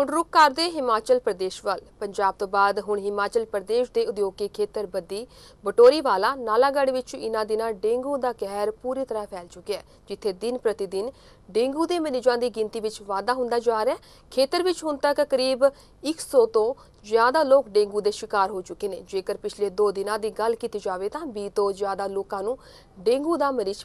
ਹੁਣ ਰੁਕ ਕਰਦੇ ਹਿਮਾਚਲ ਪ੍ਰਦੇਸ਼ ਵੱਲ। ਪੰਜਾਬ ਤੋਂ ਬਾਅਦ ਹੁਣ ਹਿਮਾਚਲ ਪ੍ਰਦੇਸ਼ ਦੇ ਉਦਯੋਗਿਕ ਖੇਤਰ ਬੱਦੀ ਬਟੋਰੀਵਾਲਾ ਨਾਲਾਗੜ ਵਿੱਚ ਇਨ੍ਹਾਂ ਦਿਨਾਂ ਡੇਂਗੂ ਦਾ ਕਹਿਰ ਪੂਰੀ ਤਰ੍ਹਾਂ ਫੈਲ ਚੁੱਕਿਆ ਹੈ, ਜਿੱਥੇ ਦਿਨ ਪ੍ਰਤੀ ਦਿਨ ਡੇਂਗੂ ਦੇ ਮਰੀਜ਼ਾਂ ਦੀ ਗਿਣਤੀ ਵਿੱਚ ਵਾਧਾ ਹੁੰਦਾ ਜਾ ਰਿਹਾ ਹੈ। ਖੇਤਰ ਵਿੱਚ ਹੁਣ ਤੱਕ ਕਰੀਬ 100 ਤੋਂ ਜ਼ਿਆਦਾ ਲੋਕ ਡੇਂਗੂ ਦੇ ਸ਼ਿਕਾਰ ਹੋ ਚੁੱਕੇ ਨੇ। ਜੇਕਰ ਪਿਛਲੇ 2 ਦਿਨਾਂ ਦੀ ਗੱਲ ਕੀਤੀ ਜਾਵੇ ਤਾਂ 20 ਤੋਂ ਜ਼ਿਆਦਾ ਲੋਕਾਂ ਨੂੰ ਡੇਂਗੂ ਦਾ ਮਰੀਜ਼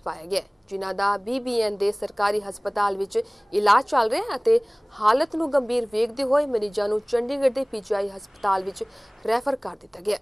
ਪਾਇਆ ਗਿਆ ਜਿਨ੍ਹਾਂ ਦਾ ਬੀਬੀਐਨ ਦੇ ਸਰਕਾਰੀ ਹਸਪਤਾਲ ਵਿੱਚ ਇਲਾਜ ਚੱਲ ਰਿਹਾ ਹੈ ਅਤੇ ਹਾਲਤ ਨੂੰ ਗੰਭੀਰ ਵੇਖਦੇ ਹੋਏ ਮਰੀਜ਼ਾਂ ਨੂੰ ਚੰਡੀਗੜ੍ਹ ਦੇ ਪੀਜੀਆਈ ਹਸਪਤਾਲ ਵਿੱਚ ਰੈਫਰ ਕਰ ਦਿੱਤਾ ਗਿਆ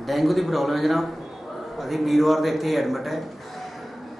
ਡੇਂਗੂ ਦੀ ਪ੍ਰੋਬਲਮ ਹੈ ਜਨਾਬ। ਅਸੀਂ ਵੀਰਵਾਰ ਦੇ ਇੱਥੇ ਐਡਮਿਟ ਹੈ।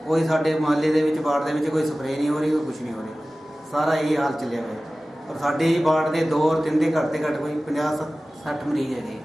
ਕੋਈ ਸਾਡੇ ਮੁਹੱਲੇ ਦੇ ਵਿੱਚ ਵਾਰਡ ਦੇ ਵਿੱਚ ਕੋਈ ਸਪਰੇਅ ਨਹੀਂ ਹੋ ਰਹੀ, ਕੋਈ ਕੁਝ ਨਹੀਂ ਹੋ ਰਿਹਾ। ਸਾਰਾ ਇਹ ਹਾਲ ਚੱਲਿਆ ਹੋਇਆ ਔਰ ਸਾਡੇ ਹੀ ਵਾਰਡ ਦੇ ਦੋ ਔਰ ਤਿੰਨ ਦੇ ਘੱਟ ਤੇ ਘੱਟ ਕੋਈ 50 60 ਮਰੀਜ਼ ਹੈਗੇ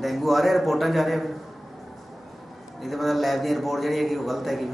ਡੇਂਗੂ ਆ ਰਿਹਾ ਰਿਪੋਰਟਾਂ ਜਾ ਰਿਹਾ ਇਹਦੇ ਮਤਲਬ ਲੈਬ ਦੀ ਰਿਪੋਰਟ ਜਿਹੜੀ ਹੈਗੀ ਉਹ ਗਲਤ ਹੈਗੀ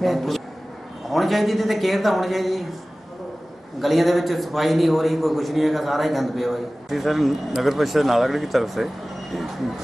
ਡੇਂਗੂ ਹੋਣੀ ਚਾਹੀਦੀ ਤੇ ਕੇਅਰ ਤਾਂ ਹੋਣੀ ਚਾਹੀਦੀ ਗਲੀਆਂ ਦੇ ਵਿੱਚ ਸਫਾਈ ਨਹੀਂ ਹੋ ਰਹੀ ਕੋਈ ਕੁਝ ਨਹੀਂ ਹੈਗਾ ਸਾਰਾ ਹੀ ਗੰਦ ਪਿਆ ਹੋਇਆ ਜੀ जी सर नगर परिषद नालागढ़ की तरफ से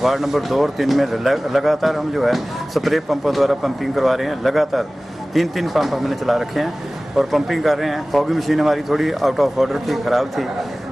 वार्ड नंबर दो और तीन में ल- लगातार हम जो है स्प्रे पंपों द्वारा पंपिंग करवा रहे हैं लगातार तीन तीन पंप हमने चला रखे हैं और पंपिंग कर रहे हैं। फॉगी मशीन हमारी थोड़ी आउट ऑफ़ ऑर्डर थी ख़राब थी।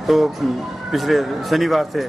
तो हम्म, पिछले शनिवार से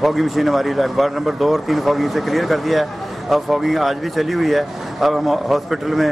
फॉगी मशीन हमारी वार्ड नंबर दो और तीन फॉगिंग से क्लियर कर दिया है। अब फॉगिंग आज भी चली हुई है। अब हम हॉस्पिटल में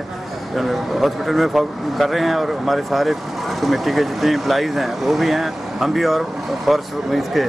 हॉस्पिटल में फॉग कर रहे हैं और हमारे सारे कमेटी के जितने एम्प्लॉइज़ हैं वो भी हैं। हम भी और फोर्स इसके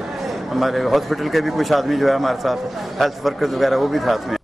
हमारे हॉस्पिटल के भी कुछ आदमी जो है हमारे साथ हेल्थ वर्कर्स वगैरह वो भी साथ में